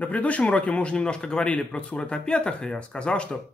На предыдущем уроке мы уже немножко говорили про Цурат Апетах, и я сказал, что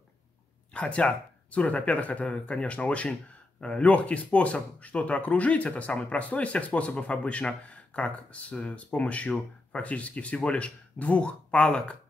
хотя Цурат Апетах это, конечно, очень э, легкий способ что-то окружить, это самый простой из всех способов обычно, как с, с помощью фактически всего лишь двух палок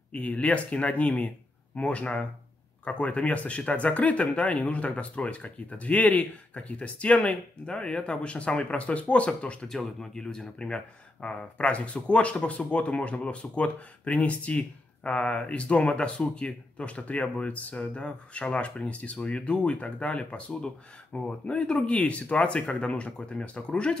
и лески над ними можно какое-то место считать закрытым, да, и не нужно тогда строить какие-то двери, какие-то стены, да, и это обычно самый простой способ, то, что делают многие люди, например, а, в праздник Суккот, чтобы в субботу можно было в Суккот принести а, из дома до суки то, что требуется, да, в шалаш принести свою еду и так далее, посуду, вот. Ну и другие ситуации, когда нужно какое-то место окружить.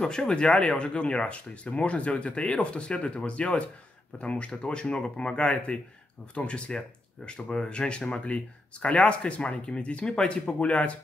Вообще в идеале, я уже говорил не раз, что если можно сделать это эйров, то следует его сделать, потому что это очень много помогает и в том числе чтобы женщины могли с коляской, с маленькими детьми пойти погулять.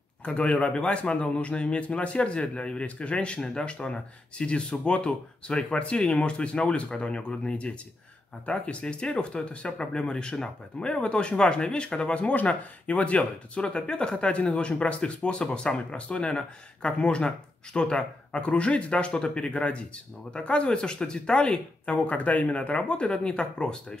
Как говорил Раби Вайсмандал, нужно иметь милосердие для еврейской женщины, да, что она сидит в субботу в своей квартире и не может выйти на улицу, когда у нее грудные дети. А так, если есть Эйруф, то эта вся проблема решена. Поэтому Эйруф – это очень важная вещь, когда, возможно, его делают. И Цурат Апетах – это один из очень простых способов, самый простой, наверное, как можно что-то окружить, да, что-то перегородить. Но вот оказывается, что детали того, когда именно это работает, это не так просто. И в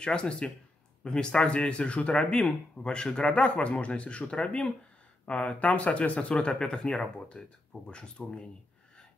частности, в местах, где есть решут рабим, в больших городах, возможно, есть решут рабим, а, там, соответственно, Цурат Апетах не работает, по большинству мнений.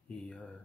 И э,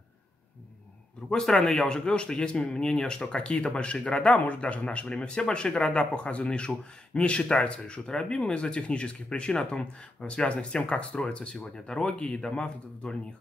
с другой стороны, я уже говорил, что есть мнение, что какие-то большие города, может даже в наше время все большие города по Хазунышу не считаются решут рабим из-за технических причин, о том, э, связанных с тем, как строятся сегодня дороги и дома вдоль них.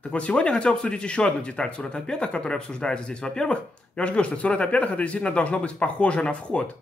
Так вот, сегодня я хотел обсудить еще одну деталь Цурат Апетах, которая обсуждается здесь. Во-первых, я уже говорил, что Цурат Апетах это действительно должно быть похоже на вход.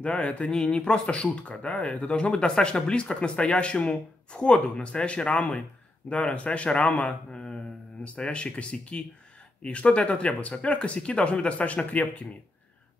Да, это не, не просто шутка, да, это должно быть достаточно близко к настоящему входу, настоящей рамы, да, настоящая рама, э, настоящие косяки. И что для этого требуется? Во-первых, косяки должны быть достаточно крепкими.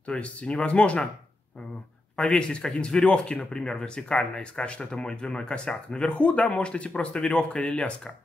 То есть невозможно э, повесить какие-нибудь веревки, например, вертикально и сказать, что это мой дверной косяк. Наверху, да, может идти просто веревка или леска.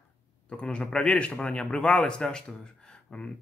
Только нужно проверить, чтобы она не обрывалась, да, что, э,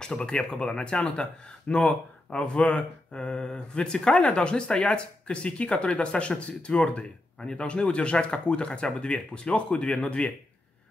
чтобы крепко была натянута. Но в, э, вертикально должны стоять косяки, которые достаточно твердые. Они должны удержать какую-то хотя бы дверь, пусть легкую дверь, но дверь.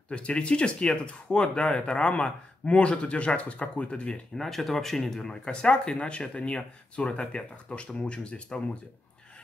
То есть теоретически этот вход, да, эта рама может удержать хоть какую-то дверь. Иначе это вообще не дверной косяк, иначе это не сурат апетах, то, что мы учим здесь в Талмуде.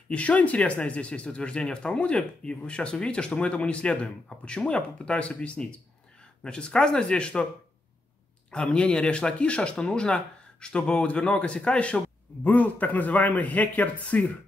Еще интересное здесь есть утверждение в Талмуде, и вы сейчас увидите, что мы этому не следуем. А почему, я попытаюсь объяснить. Значит, сказано здесь, что а, мнение Решлакиша, что нужно чтобы у дверного косяка еще был так называемый хекер-цир.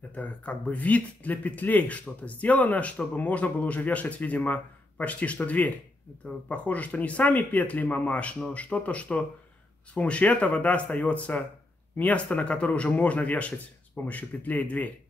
Это как бы вид для петлей что-то сделано, чтобы можно было уже вешать, видимо, почти что дверь. Это похоже, что не сами петли мамаш, но что-то, что с помощью этого да, остается место, на которое уже можно вешать с помощью петлей дверь.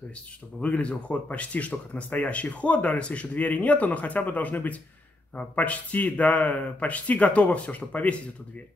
То есть, чтобы выглядел вход почти что как настоящий вход, даже если еще двери нету, но хотя бы должны быть а, почти, да, почти готово все, чтобы повесить эту дверь.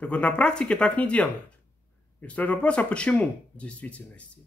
Так вот, на практике так не делают. И стоит вопрос, а почему в действительности?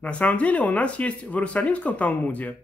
На самом деле у нас есть в Иерусалимском Талмуде,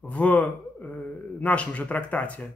в э, нашем же трактате,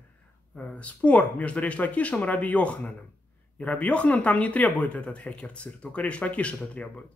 э, спор между Решлакишем и Раби Йохананом. И Раби Йоханан там не требует этот хекер-цир, только Решлакиш это требует.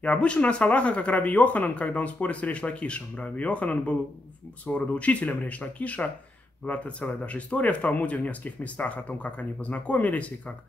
И обычно у нас Аллаха, как Раби Йоханан, когда он спорит с Решлакишем. Раби Йоханан был своего рода учителем Решлакиша. Была целая даже история в Талмуде в нескольких местах о том, как они познакомились и как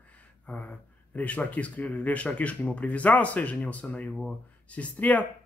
а, Рейш Лакиш, к нему привязался и женился на его сестре.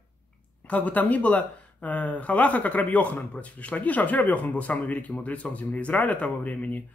Как бы там ни было, э, Халаха, как Раби Йоханан против Рейш Лакиша. Вообще Раби Йоханан был самым великим мудрецом в земле Израиля того времени.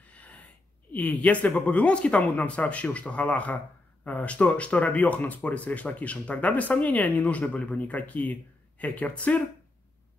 И если бы Вавилонский Талмуд нам сообщил, что Халаха, э, что, что Раби Йоханан спорит с Рейш Лакишем, тогда без сомнения не нужны были бы никакие היכר ציר,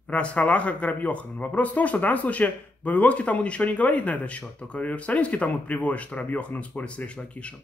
раз Халаха как Раби Йоханан. Вопрос в том, что в данном случае Вавилонский Талмуд ничего не говорит на этот счет, только Иерусалимский Талмуд приводит, что Раби Йоханан спорит с Рейш Лакишем.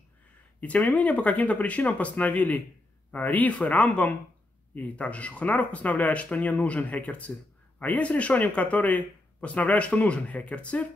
И тем не менее, по каким-то причинам постановили а, Риф и Рамбам, и также Шуханаров постановляет, что не нужен хекер-цир. А есть решения, которые постановляют, что нужен хекер-цир,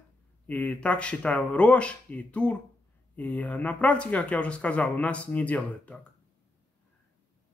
и так считал Рош и Тур. И а, на практике, как я уже сказал, у нас не делают так.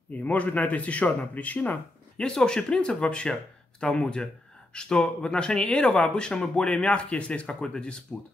И может быть на это есть еще одна причина. Есть общий принцип вообще Талмуде, что в отношении Эйрова обычно мы более мягкие, если есть какой-то диспут.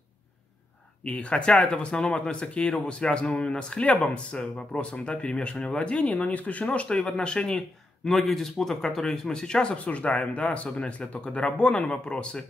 И хотя это в основном относится к Эйрову, связанному именно с хлебом, с вопросом да, перемешивания владений, но не исключено, что и в отношении многих диспутов, которые мы сейчас обсуждаем, да, особенно если только Дарабонан вопросы,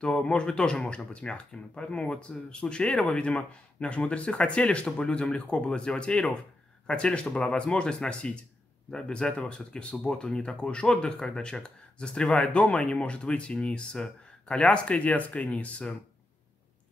то, может быть, тоже можно быть мягким. Поэтому вот э, в случае Эйрова, видимо, наши мудрецы хотели, чтобы людям легко было сделать Эйров, хотели, чтобы была возможность носить. Да, без этого все-таки в субботу не такой уж отдых, когда человек застревает дома и не может выйти ни с коляской детской, ни с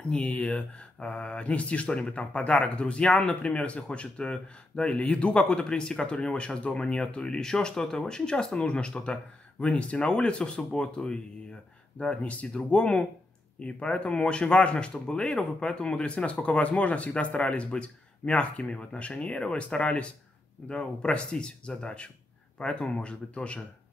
не э, отнести что-нибудь там, подарок друзьям, например, если хочет, э, да, или еду какую-то принести, которой у него сейчас дома нету, или еще что-то. Очень часто нужно что-то вынести на улицу в субботу и да, отнести другому. И поэтому очень важно, чтобы был Эйров, и поэтому мудрецы, насколько возможно, всегда старались быть мягкими в отношении Эйрова и старались да, упростить задачу. Поэтому, может быть, тоже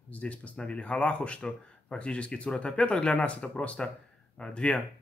здесь постановили Галаху, что фактически Цуратапетах для нас это просто э, две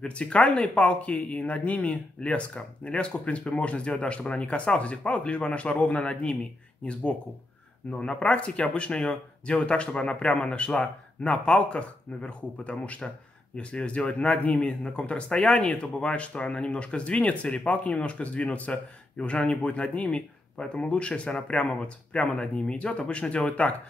вертикальные палки и над ними леска. Леску, в принципе, можно сделать, да, чтобы она не касалась этих палок, либо она шла ровно над ними, не сбоку. Но на практике обычно ее делают так, чтобы она прямо нашла на палках наверху, потому что если ее сделать над ними на каком-то расстоянии, то бывает, что она немножко сдвинется или палки немножко сдвинутся, и уже она не будет над ними. Поэтому лучше, если она прямо, вот, прямо над ними идет. Обычно делают так.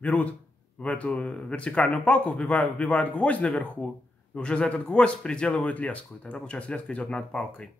Берут в эту вертикальную палку, вбивают, вбивают гвоздь наверху, и уже за этот гвоздь приделывают леску. И тогда, получается, леска идет над палкой.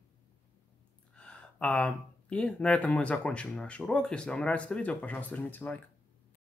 А, и на этом мы закончим наш урок. Если вам нравится это видео, пожалуйста, жмите лайк.